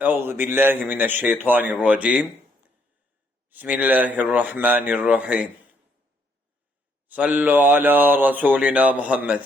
Euzu billahi mineşşeytanirracim. Bismillahirrahmanirrahim. Sallu ala Resulina Muhammed.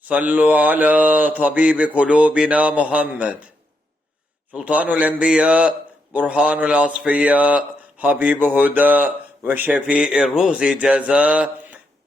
Sallu ala tabibi kulubina Muhammed. Sultanul Enbiya, Burhanul Asfiya, Habibu Huda ve Şefii Ruzi Ceza,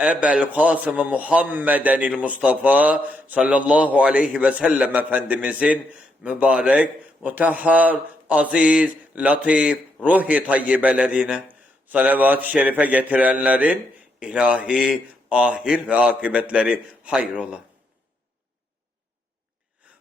Ebel Kasım Muhammedenil Mustafa sallallahu aleyhi ve sellem Efendimizin mübarek, mutahhar, aziz, latif, ruhi tayyibelerine salavat-ı şerife getirenlerin ilahi, ahir ve akıbetleri hayrola.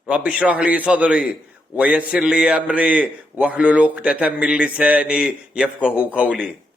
Rabbi şrah li sadri ve yessir li emri ve hlul ukdeten min lisani yefkahu kavli.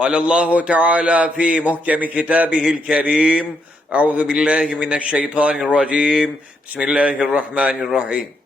قال الله تعالى في محكم كتابه الكريم أعوذ بالله من الشيطان الرجيم بسم الله الرحمن الرحيم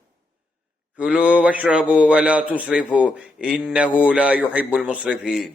كلوا واشربوا ولا تسرفوا إنه لا يحب المسرفين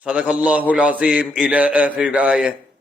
صدق الله العظيم إلى آخر الآية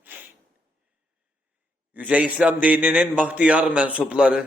Yüce İslam dininin bahtiyar mensupları,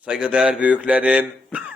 saygıdeğer büyüklerim,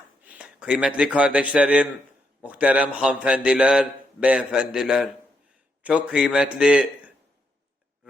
kıymetli kardeşlerim, muhterem hanımefendiler, beyefendiler, çok kıymetli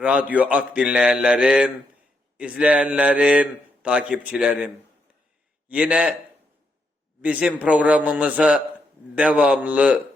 radyo ak dinleyenlerim, izleyenlerim, takipçilerim. Yine bizim programımıza devamlı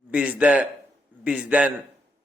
bizde bizden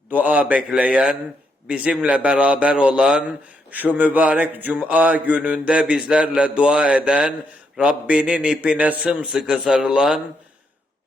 dua bekleyen, bizimle beraber olan, şu mübarek cuma gününde bizlerle dua eden, Rabbinin ipine sımsıkı sarılan,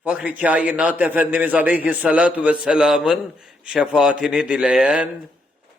Fahri Kainat Efendimiz Aleyhisselatu Vesselam'ın şefaatini dileyen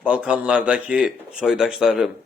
Balkanlardaki soydaşlarım.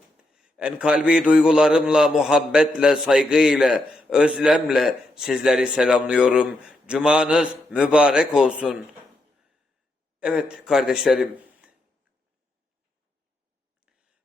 En kalbi duygularımla, muhabbetle, saygıyla, özlemle sizleri selamlıyorum. Cumanız mübarek olsun. Evet kardeşlerim.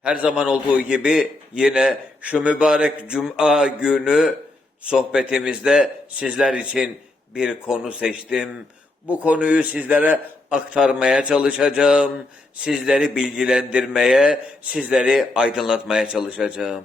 Her zaman olduğu gibi yine şu mübarek cuma günü sohbetimizde sizler için bir konu seçtim. Bu konuyu sizlere aktarmaya çalışacağım. Sizleri bilgilendirmeye, sizleri aydınlatmaya çalışacağım.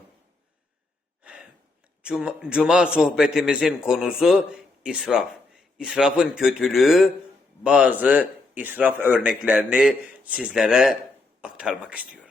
Cuma, Cuma sohbetimizin konusu israf. İsrafın kötülüğü, bazı israf örneklerini sizlere aktarmak istiyorum.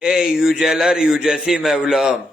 Ey yüceler yücesi Mevlam!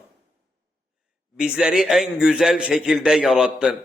Bizleri en güzel şekilde yarattın.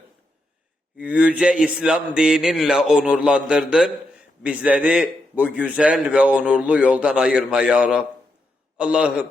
Yüce İslam dininle onurlandırdın. Bizleri bu güzel ve onurlu yoldan ayırma ya Rab. Allah'ım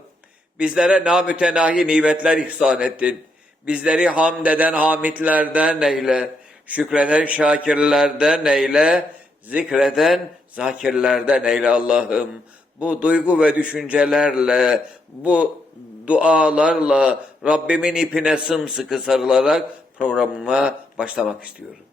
bizlere namütenahi nimetler ihsan ettin. Bizleri hamd eden hamitlerden eyle. Şükreden şakirlerden eyle. Zikreden zakirlerden eyle Allah'ım. Bu duygu ve düşüncelerle, bu dualarla Rabbimin ipine sımsıkı sarılarak programıma başlamak istiyorum.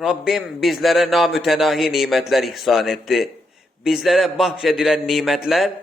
Rabbim bizlere namütenahi nimetler ihsan etti. Bizlere bahşedilen nimetler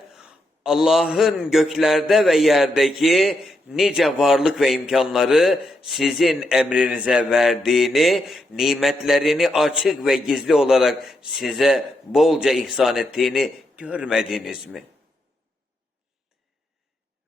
Allah'ın göklerde ve yerdeki nice varlık ve imkanları sizin emrinize verdiğini, nimetlerini açık ve gizli olarak size bolca ihsan ettiğini görmediniz mi?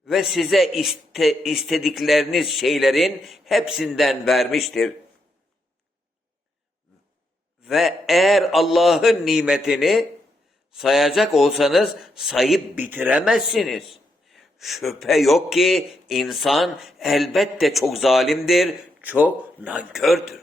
Ve size iste, istedikleriniz şeylerin hepsinden vermiştir. Ve eğer Allah'ın nimetini sayacak olsanız sayıp bitiremezsiniz. Şüphe yok ki insan elbette çok zalimdir, çok nankördür.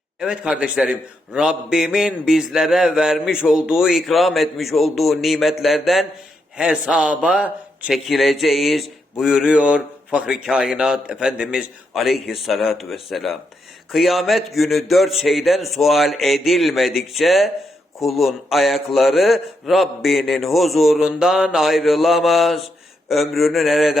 Evet kardeşlerim, Rabbimin bizlere vermiş olduğu, ikram etmiş olduğu nimetlerden hesaba çekileceğiz buyuruyor Fahri Kainat Efendimiz aleyhissalatu vesselam. Kıyamet günü dört şeyden sual edilmedikçe kulun ayakları Rabbinin huzurundan ayrılamaz. Ömrünü nerede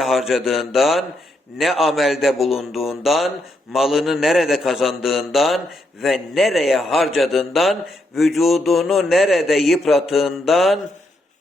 harcadığından, ne amelde bulunduğundan, malını nerede kazandığından ve nereye harcadığından, vücudunu nerede yıpratığından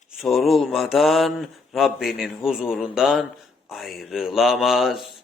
sorulmadan Rabbinin huzurundan ayrılamaz.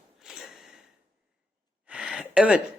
Evet,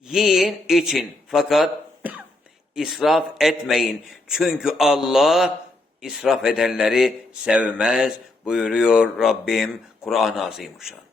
yiyin için fakat israf etmeyin. Çünkü Allah israf edenleri sevmez buyuruyor Rabbim Kur'an-ı Azimuşşan'da.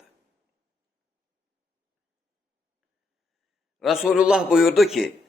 Resulullah buyurdu ki,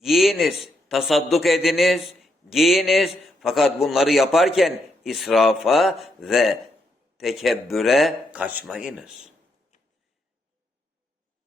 yiyiniz, tasadduk ediniz, giyiniz fakat bunları yaparken israfa ve tekebbüre kaçmayınız.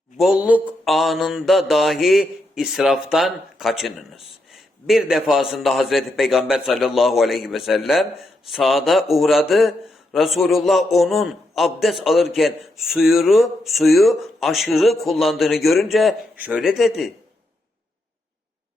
Bolluk anında dahi israftan kaçınınız. Bir defasında Hazreti Peygamber sallallahu aleyhi ve sellem sağda uğradı. Resulullah onun abdest alırken suyuru, suyu aşırı kullandığını görünce şöyle dedi.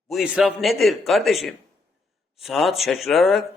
Bu israf nedir kardeşim? Saat şaşırarak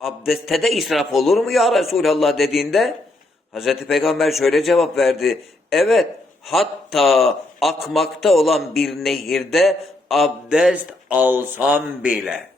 abdestte de israf olur mu ya Resulallah dediğinde Hazreti Peygamber şöyle cevap verdi. Evet hatta akmakta olan bir nehirde abdest alsam bile.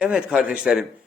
Evet kardeşlerim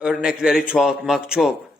örnekleri çoğaltmak çok.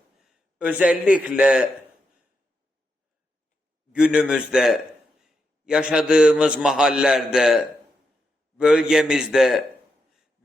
Özellikle günümüzde yaşadığımız mahallerde, bölgemizde,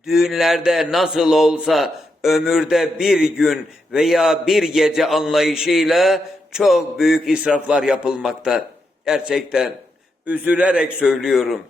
düğünlerde nasıl olsa ömürde bir gün veya bir gece anlayışıyla çok büyük israflar yapılmakta. Gerçekten üzülerek söylüyorum.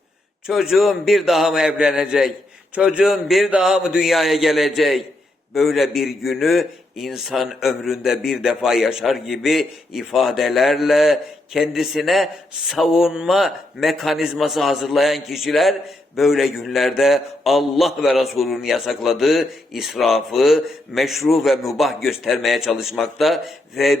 Çocuğum bir daha mı evlenecek? Çocuğum bir daha mı dünyaya gelecek? Böyle bir günü insan ömründe bir defa yaşar gibi ifadelerle kendisine savunma mekanizması hazırlayan kişiler böyle günlerde Allah ve Resulünün yasakladığı israfı meşru ve mübah göstermeye çalışmakta ve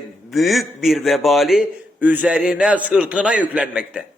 büyük bir vebali üzerine sırtına yüklenmekte.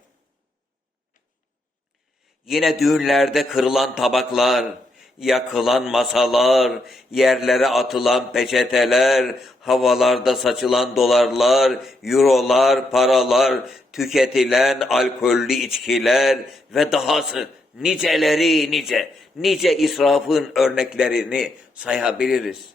Yine düğünlerde kırılan tabaklar, yakılan masalar, yerlere atılan peçeteler, havalarda saçılan dolarlar, eurolar, paralar, tüketilen alkollü içkiler ve dahası niceleri nice, nice israfın örneklerini sayabiliriz.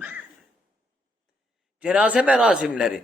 Cenaze merasimleri.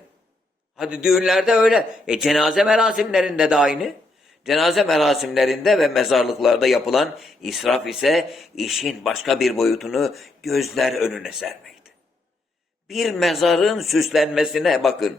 Hadi düğünlerde öyle. E cenaze merasimlerinde de aynı. Cenaze merasimlerinde ve mezarlıklarda yapılan israf ise işin başka bir boyutunu gözler önüne sermekte. Bir mezarın süslenmesine bakın.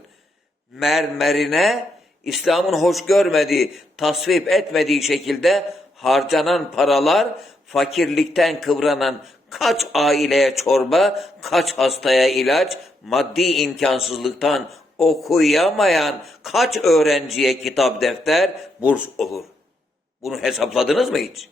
Mermerine İslam'ın hoş görmediği, tasvip etmediği şekilde harcanan paralar fakirlikten kıvranan kaç aileye çorba, kaç hastaya ilaç, maddi imkansızlıktan okuyamayan kaç öğrenciye kitap defter burs olur. Bunu hesapladınız mı hiç?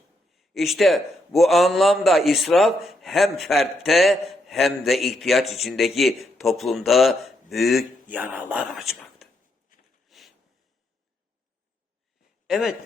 İşte bu anlamda israf hem fertte hem de ihtiyaç içindeki toplumda büyük yaralar açmakta. Evet,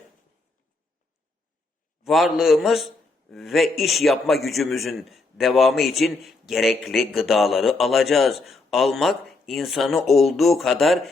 varlığımız ve iş yapma gücümüzün devamı için gerekli gıdaları alacağız. Almak insanı olduğu kadar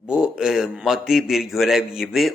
bu e, maddi bir görev gibi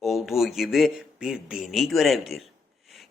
olduğu gibi bir dini görevdir.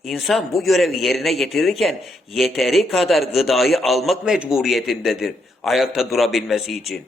İnsan bu görevi yerine getirirken yeteri kadar gıdayı almak mecburiyetindedir ayakta durabilmesi için.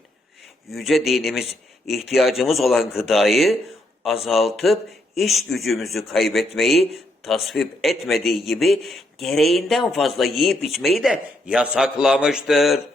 Yüce dinimiz ihtiyacımız olan gıdayı azaltıp iş gücümüzü kaybetmeyi tasvip etmediği gibi gereğinden fazla yiyip içmeyi de yasaklamıştır.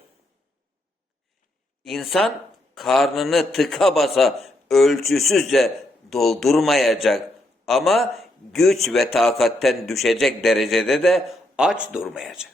İnsan karnını tıka basa ölçüsüzce doldurmayacak ama güç ve takatten düşecek derecede de aç durmayacak.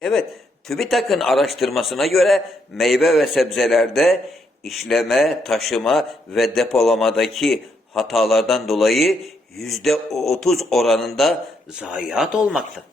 Evet, TÜBİTAK'ın araştırmasına göre meyve ve sebzelerde işleme, taşıma ve depolamadaki hatalardan dolayı yüzde otuz oranında zayiat olmakta.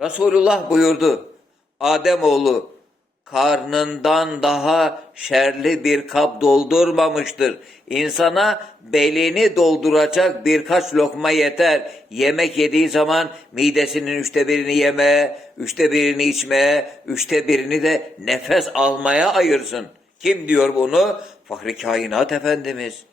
Resulullah buyurdu. Ademoğlu karnından daha şerli bir kap doldurmamıştır. İnsana belini dolduracak birkaç lokma yeter. Yemek yediği zaman midesinin üçte birini yemeye, üçte birini içmeye, üçte birini de nefes almaya ayırsın. Kim diyor bunu? Fahri Kainat Efendimiz.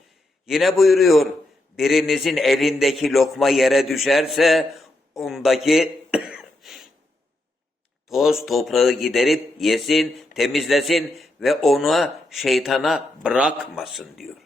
Yine buyuruyor, birinizin elindeki lokma yere düşerse ondaki toz toprağı giderip yesin, temizlesin ve ona şeytana bırakmasın diyor.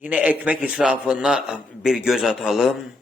Yine ekmek israfına bir göz atalım.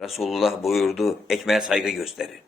Resulullah buyurdu, ekmeğe saygı gösterin.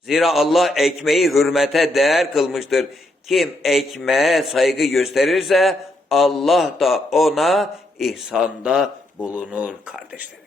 Zira Allah ekmeği hürmete değer kılmıştır. Kim ekmeğe saygı gösterirse Allah da ona ihsanda bulunur kardeşlerim.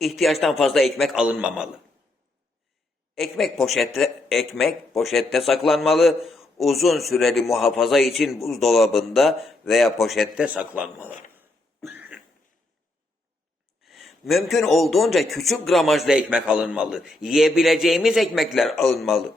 İhtiyaçtan fazla ekmek alınmamalı. Ekmek poşette ekmek poşette saklanmalı. Uzun süreli muhafaza için buzdolabında veya poşette saklanmalı. Mümkün olduğunca küçük gramajlı ekmek alınmalı. Yiyebileceğimiz ekmekler alınmalı.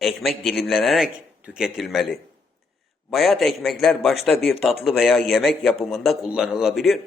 Ekmek dilimlenerek tüketilmeli. Bayat ekmekler başta bir tatlı veya yemek yapımında kullanılabilir.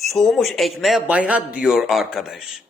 Soğumuş ekmeğe bayat diyor arkadaş.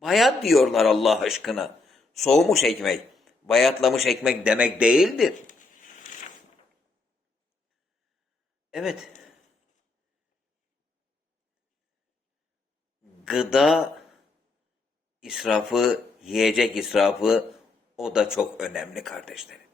Bayat diyorlar Allah aşkına. Soğumuş ekmek, bayatlamış ekmek demek değildir. Evet. Gıda israfı, yiyecek israfı o da çok önemli kardeşlerim.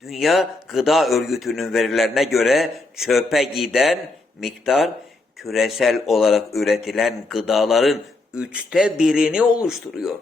Dünya Gıda Örgütü'nün verilerine göre çöpe giden miktar küresel olarak üretilen gıdaların üçte birini oluşturuyor.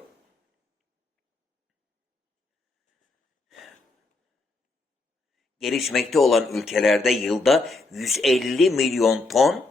Gelişmekte olan ülkelerde yılda 150 milyon ton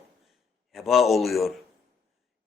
heba oluyor.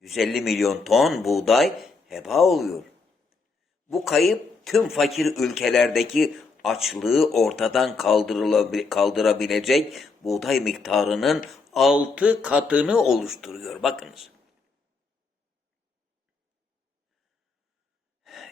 150 milyon ton buğday heba oluyor. Bu kayıp tüm fakir ülkelerdeki açlığı ortadan kaldırabilecek buğday miktarının altı katını oluşturuyor. Bakınız.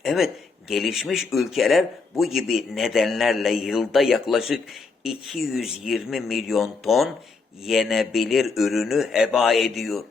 Evet, gelişmiş ülkeler bu gibi nedenlerle yılda yaklaşık 220 milyon ton yenebilir ürünü heba ediyor.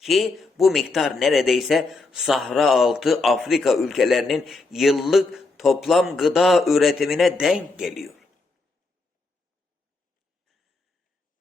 Ki bu miktar neredeyse Sahra altı Afrika ülkelerinin yıllık toplam gıda üretimine denk geliyor.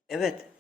Evet,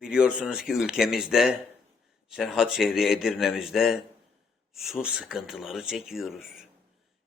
biliyorsunuz ki ülkemizde, Serhat şehri Edirne'mizde su sıkıntıları çekiyoruz.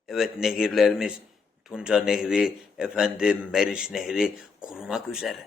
Evet nehirlerimiz Tunca Nehri, efendim Meriç Nehri kurumak üzere.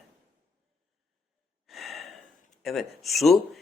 Evet su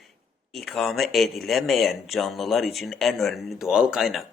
ikame edilemeyen canlılar için en önemli doğal kaynak.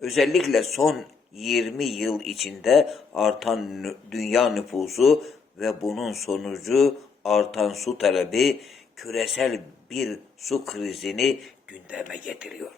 Özellikle son 20 yıl içinde artan dünya nüfusu ve bunun sonucu artan su talebi küresel bir su krizini gündeme getiriyor.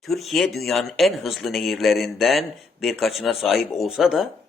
Türkiye dünyanın en hızlı nehirlerinden birkaçına sahip olsa da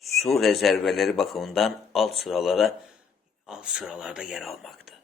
su rezerveleri bakımından alt sıralara alt sıralarda yer almakta.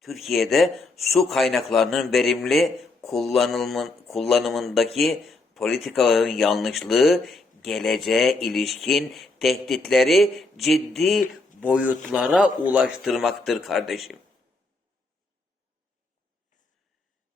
Türkiye'de su kaynaklarının verimli kullanımın, kullanımındaki politikaların yanlışlığı geleceğe ilişkin tehditleri ciddi boyutlara ulaştırmaktır kardeşim.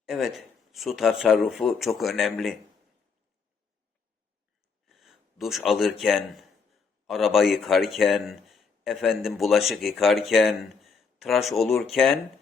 Evet, su tasarrufu çok önemli. Duş alırken, araba yıkarken, efendim bulaşık yıkarken, tıraş olurken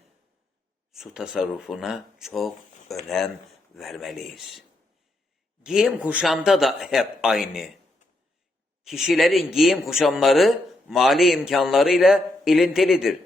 su tasarrufuna çok önem vermeliyiz. Giyim kuşamda da hep aynı. Kişilerin giyim kuşamları mali imkanlarıyla ilintilidir.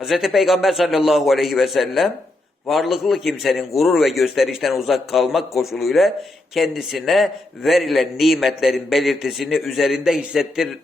Hz. Peygamber sallallahu aleyhi ve sellem varlıklı kimsenin gurur ve gösterişten uzak kalmak koşuluyla kendisine verilen nimetlerin belirtisini üzerinde hissettir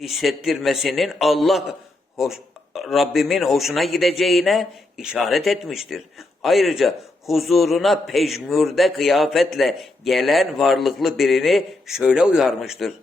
hissettirmesinin Allah hoş, Rabbimin hoşuna gideceğine işaret etmiştir. Ayrıca huzuruna peşmürde kıyafetle gelen varlıklı birini şöyle uyarmıştır.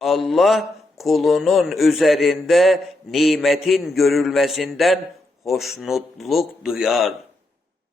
Allah kulunun üzerinde nimetin görülmesinden hoşnutluk duyar.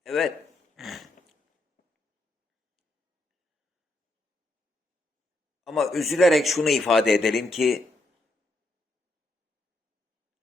Evet. Ama üzülerek şunu ifade edelim ki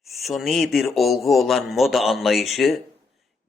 suni bir olgu olan moda anlayışı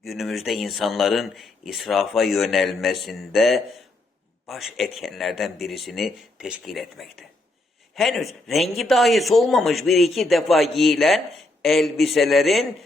günümüzde insanların israfa yönelmesinde baş etkenlerden birisini teşkil etmekte. henüz rengi dahi solmamış bir iki defa giyilen elbiselerin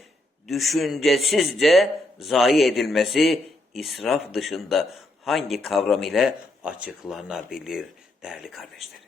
düşüncesizce zayi edilmesi israf dışında hangi kavram ile açıklanabilir değerli kardeşlerim?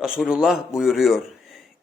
Resulullah buyuruyor,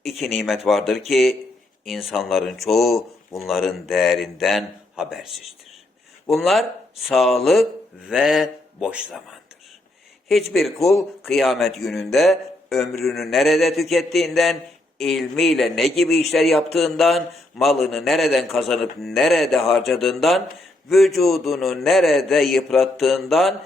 iki nimet vardır ki insanların çoğu bunların değerinden habersizdir. Bunlar sağlık ve boş zamandır. Hiçbir kul kıyamet gününde ömrünü nerede tükettiğinden, ilmiyle ne gibi işler yaptığından, malını nereden kazanıp nerede harcadığından, vücudunu nerede yıprattığından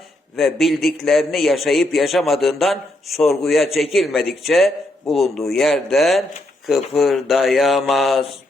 ve bildiklerini yaşayıp yaşamadığından sorguya çekilmedikçe bulunduğu yerden kıpırdayamaz.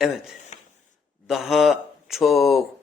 Evet, daha çok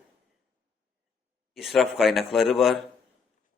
israf kaynakları var.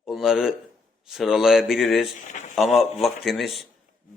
Onları sıralayabiliriz ama vaktimiz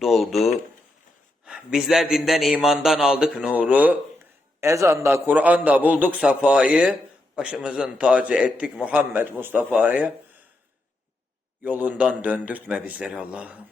doldu. Bizler dinden imandan aldık nuru. Ezanda Kur'an'da bulduk safayı. Başımızın tacı ettik Muhammed Mustafa'yı. Yolundan döndürtme bizleri Allah'ım.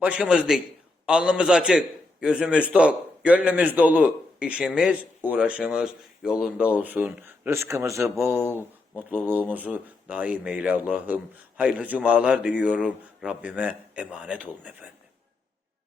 Başımız dik, alnımız açık, gözümüz tok, gönlümüz dolu. İşimiz, uğraşımız yolunda olsun. Rızkımızı bol, mutluluğumuzu daim eyle Allah'ım. Hayırlı cumalar diliyorum. Rabbime emanet olun efendim.